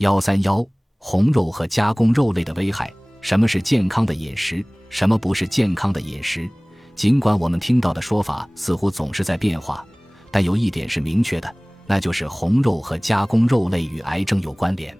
幺三幺红肉和加工肉类的危害。什么是健康的饮食？什么不是健康的饮食？尽管我们听到的说法似乎总是在变化，但有一点是明确的，那就是红肉和加工肉类与癌症有关联。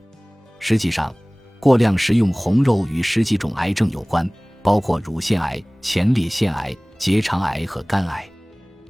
实际上，过量食用红肉与十几种癌症有关，包括乳腺癌、前列腺癌、结肠癌和肝癌。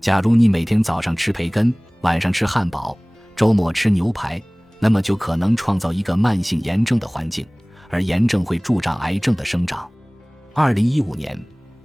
假如你每天早上吃培根，晚上吃汉堡，周末吃牛排，那么就可能创造一个慢性炎症的环境。而炎症会助长癌症的生长。二零一五年，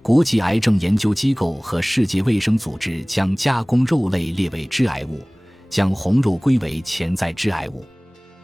国际癌症研究机构和世界卫生组织将加工肉类列为致癌物，将红肉归为潜在致癌物。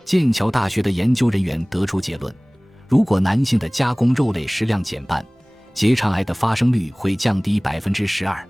剑桥大学的研究人员得出结论：如果男性的加工肉类食量减半，结肠癌的发生率会降低百分之十二。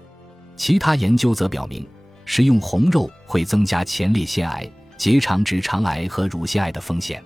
其他研究则表明，食用红肉会增加前列腺癌、结肠直肠癌和乳腺癌的风险。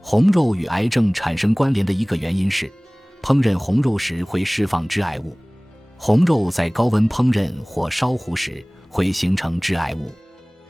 红肉与癌症产生关联的一个原因是，烹饪红肉时会释放致癌物。红肉在高温烹饪或烧糊时会形成致癌物，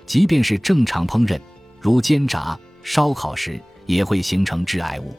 即便是正常烹饪，如煎炸、烧烤时也会形成致癌物。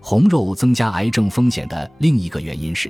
红肉增加癌症风险的另一个原因是，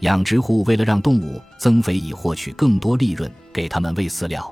养殖户为了让动物增肥以获取更多利润，给它们喂饲料。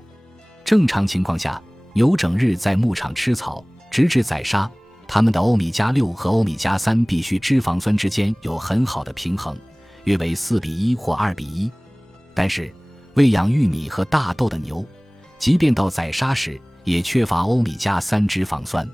正常情况下，牛整日在牧场吃草，直至宰杀。它们的欧米伽六和欧米伽三必需脂肪酸之间有很好的平衡，约为四比一或二比一。但是，喂养玉米和大豆的牛，即便到宰杀时，也缺乏欧米伽三脂肪酸。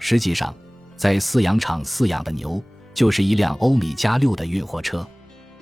实际上，在饲养场饲养的牛就是一辆欧米伽六的运货车。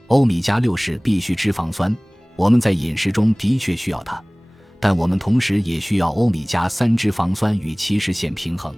欧米伽六是必需脂肪酸，我们在饮食中的确需要它，但我们同时也需要欧米伽三脂肪酸与其实现平衡。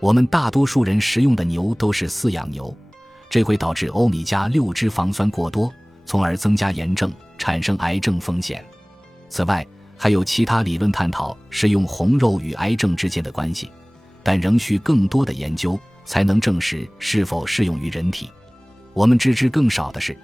我们大多数人食用的牛都是饲养牛，这会导致欧米伽六脂肪酸过多，从而增加炎症，产生癌症风险。此外，还有其他理论探讨食用红肉与癌症之间的关系，但仍需更多的研究才能证实是否适用于人体。我们知之更少的是，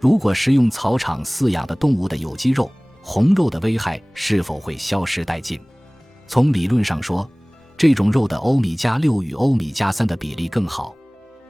如果食用草场饲养的动物的有机肉，红肉的危害是否会消失殆尽？从理论上说。这种肉的欧米伽六与欧米伽三的比例更好，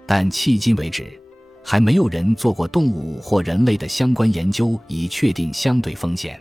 但迄今为止，还没有人做过动物或人类的相关研究以确定相对风险。